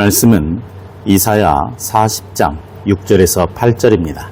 말씀은 이사야 40장 6절에서 8절입니다.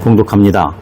봉독합니다.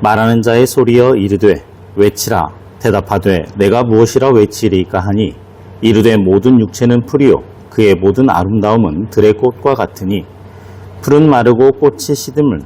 말하는 자의 소리여 이르되 외치라. 대답하되 내가 무엇이라 외치리까 하니 이르되 모든 육체는 풀이요 그의 모든 아름다움은 들의 꽃과 같으니 풀은 마르고 꽃이 시듬을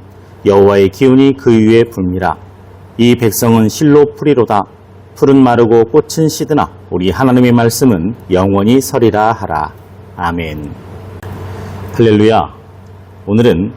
여호와의 기운이 그 위에 붑니라. 이 백성은 실로 풀이로다. 풀은 마르고 꽃은 시드나. 우리 하나님의 말씀은 영원히 서리라 하라 아멘 할렐루야 오늘은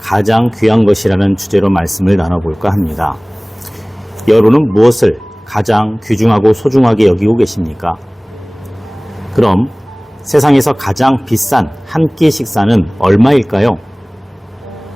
가장 귀한 것이라는 주제로 말씀을 나눠볼까 합니다 여러분은 무엇을 가장 귀중하고 소중하게 여기고 계십니까? 그럼 세상에서 가장 비싼 한 끼 식사는 얼마일까요?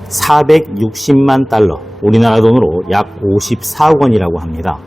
460만 달러, 우리나라 돈으로 약 54억 원이라고 합니다.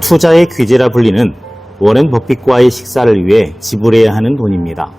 투자의 귀재라 불리는 워렌 버핏과의 식사를 위해 지불해야 하는 돈입니다.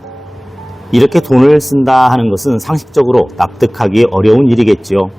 이렇게 돈을 쓴다 하는 것은 상식적으로 납득하기 어려운 일이겠지요.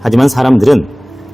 하지만 사람들은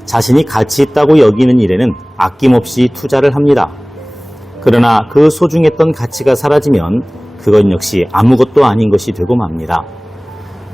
자신이 가치 있다고 여기는 일에는 아낌없이 투자를 합니다. 그러나 그 소중했던 가치가 사라지면 그건 역시 아무것도 아닌 것이 되고 맙니다.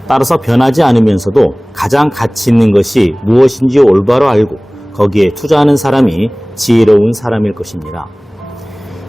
따라서 변하지 않으면서도 가장 가치 있는 것이 무엇인지 올바로 알고 거기에 투자하는 사람이 지혜로운 사람일 것입니다.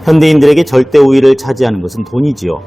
현대인들에게 절대 우위를 차지하는 것은 돈이지요.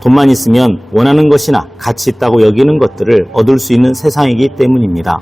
돈만 있으면 원하는 것이나 가치 있다고 여기는 것들을 얻을 수 있는 세상이기 때문입니다.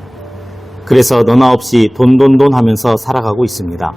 그래서 너나 없이 돈, 돈, 돈 하면서 살아가고 있습니다.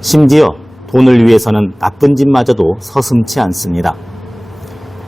심지어 돈을 위해서는 나쁜 짓마저도 서슴치 않습니다.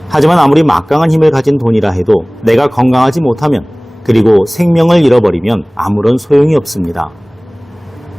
하지만 아무리 막강한 힘을 가진 돈이라 해도 내가 건강하지 못하면 그리고 생명을 잃어버리면 아무런 소용이 없습니다.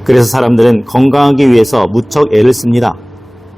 그래서 사람들은 건강하기 위해서 무척 애를 씁니다.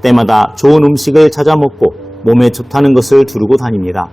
때마다 좋은 음식을 찾아 먹고 몸에 좋다는 것을 두르고 다닙니다.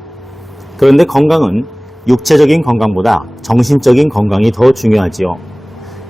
그런데 건강은 육체적인 건강보다 정신적인 건강이 더 중요하지요.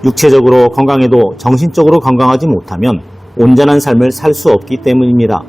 육체적으로 건강해도 정신적으로 건강하지 못하면 온전한 삶을 살 수 없기 때문입니다.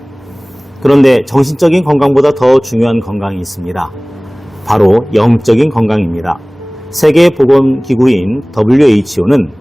그런데 정신적인 건강보다 더 중요한 건강이 있습니다. 바로 영적인 건강입니다. 세계보건기구인 WHO는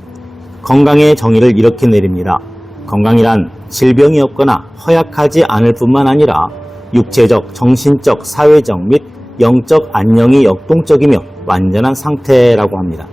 건강의 정의를 이렇게 내립니다. 건강이란 질병이 없거나 허약하지 않을 뿐만 아니라 육체적, 정신적, 사회적 및 영적 안녕이 역동적이며 완전한 상태라고 합니다.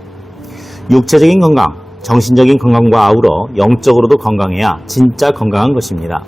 육체적인 건강, 정신적인 건강과 아우러 영적으로도 건강해야 진짜 건강한 것입니다.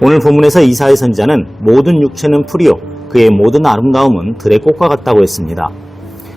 오늘 본문에서 이사의 선지자는 모든 육체는 풀이요 그의 모든 아름다움은 들의 꽃과 같다고 했습니다.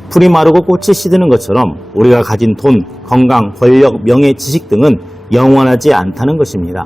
풀이 마르고 꽃이 시드는 것처럼 우리가 가진 돈, 건강, 권력, 명예, 지식 등은 영원하지 않다는 것입니다.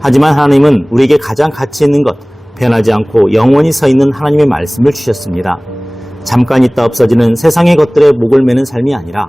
하지만 하나님은 우리에게 가장 가치 있는 것, 변하지 않고 영원히 서 있는 하나님의 말씀을 주셨습니다. 잠깐 있다 없어지는 세상의 것들에 목을 매는 삶이 아니라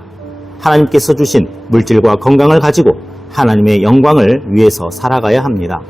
하나님께서 주신 물질과 건강을 가지고 하나님의 영광을 위해서 살아가야 합니다.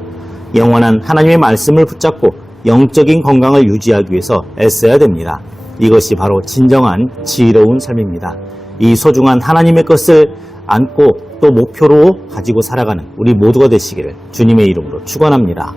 영원한 하나님의 말씀을 붙잡고 영적인 건강을 유지하기 위해서 애써야 됩니다. 이것이 바로 진정한 지혜로운 삶입니다. 이 소중한 하나님의 것을 안고 또 목표로 가지고 살아가는 우리 모두가 되시기를 주님의 이름으로 축원합니다.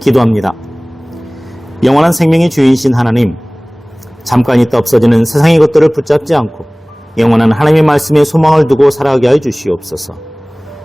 기도합니다. 영원한 생명의 주인신 하나님, 잠깐 있다 없어지는 세상의 것들을 붙잡지 않고 영원한 하나님의 말씀에 소망을 두고 살아가게 하여 주시옵소서.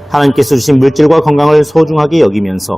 하나님께서 주신 물질과 건강을 소중하게 여기면서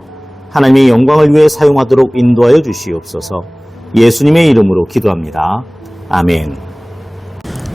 하나님의 영광을 위해 사용하도록 인도하여 주시옵소서. 예수님의 이름으로 기도합니다. 아멘.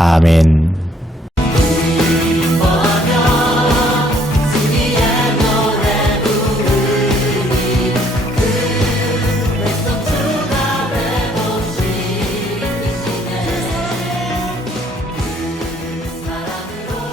아멘.